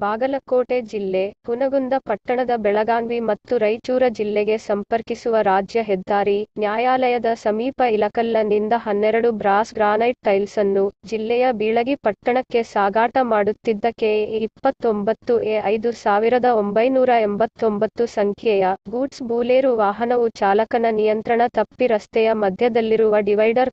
ಬಾಗಲಕೋಟೆ ಜಿಲ್ಲೆ, ಹುನಗುಂದ ಪಟ್ಟಣದ ಬೆಳಗಾಂವಿ ಮತ್ತು ರಾಯಚೂರ ಜಿಲ್ಲೆಗೆ ಸಂಪರ್ಕಿಸುವ ರಾಜ್ಯ ಹೆದ್ದಾರಿ, ನ್ಯಾಯಾಲಯದ ಸಮೀಪ ಇಲಕಲ್ಲ ನಿಂದ ಹನ್ನೆರಡು ಬ್ರಾಸ್ ಗ್ರಾನೈಟ್ ಟೈಲ್ಸ್ ಅನ್ನು ಜಿಲ್ಲೆಯ ಬೀಳಗಿ ಪಟ್ಟಣಕ್ಕೆ ಸಾಗಾಟ ಮಾಡುತ್ತಿದ್ದ ಕೆ ಇಪ್ಪತ್ತೊಂಬತ್ತು ಎ ಐದು ಸಾವಿರದ ಒಂಬೈನೂರ ಎಂಬತ್ತೊಂಬತ್ತು ಸಂಖ್ಯೆಯ ಗೂಡ್ಸ್ ಬೂಲೇರು ವಾಹನವು ಚಾಲಕನ ನಿಯಂತ್ರಣ ತಪ್ಪಿ ರಸ್ತೆಯ ಮಧ್ಯದಲ್ಲಿರುವ ಡಿವೈಡರ್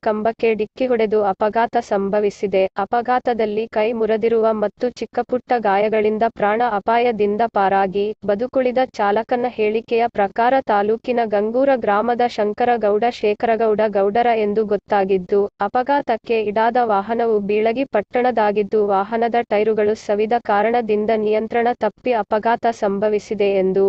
ಕಂಬಕ್ಕೆ ಡಿಕ್ಕಿ ಹೊಡೆದು ಅಪಘಾತ ಸಂಭವಿಸಿದೆ. ಅಪಘಾತದಲ್ಲಿ ಕೈ ಮುರಿದಿರುವ ಮತ್ತು ಚಿಕ್ಕಪುಟ್ಟ ಗಾಯಗಳಿಂದ ಪ್ರಾಣ ಅಪಾಯದಿಂದ ಪಾರಾಗಿ ಬದುಕುಳಿದ ಚಾಲಕನ ಹೇಳಿಕೆಯ ಪ್ರಕಾರ ತಾಲೂಕಿನ ಗಂಗೂರ ಗ್ರಾಮದ ಶಂಕರಗೌಡ ಶೇಖರಗೌಡ ಗೌಡರ ಎಂದು ಗೊತ್ತಾಗಿದ್ದು, ಅಪಘಾತಕ್ಕೆ ಇಡಾದ ವಾಹನವು ಬೀಳಗಿ ಪಟ್ಟಣದಾಗಿದ್ದು ವಾಹನದ ಟೈರುಗಳು ಸವಿದ ಕಾರಣದಿಂದ ನಿಯಂತ್ರಣ ತಪ್ಪಿ ಅಪಘಾತ ಸಂಭವಿಸಿದೆ ಎಂದು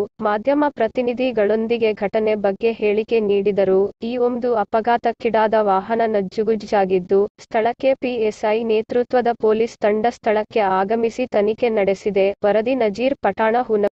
ಮಾಧ್ಯಮ ಪ್ರತಿನಿಧಿಗಳೊಂದಿಗೆ ಘಟನೆ ಬಗ್ಗೆ ಹೇಳಿಕೆ ನೀಡಿದರು. ಈ ಒಂದು ಅಪಘಾತಕ್ಕಿಡಾದ ವಾಹನ ನಜ್ಜುಗುಜ್ಜಾಗಿದ್ದು, ಸ್ಥಳಕ್ಕೆ ಪಿಎಸ್ಐ ನೇತೃತ್ವದ ಪೊಲೀಸ್ ತಂಡ ಸ್ಥಳಕ್ಕೆ ಆಗಮಿಸಿ ತನಿಖೆ ನಡೆಸಿದೆ. ವರದಿ ನಜೀರ್ ಪಠಾಣ ಹುನ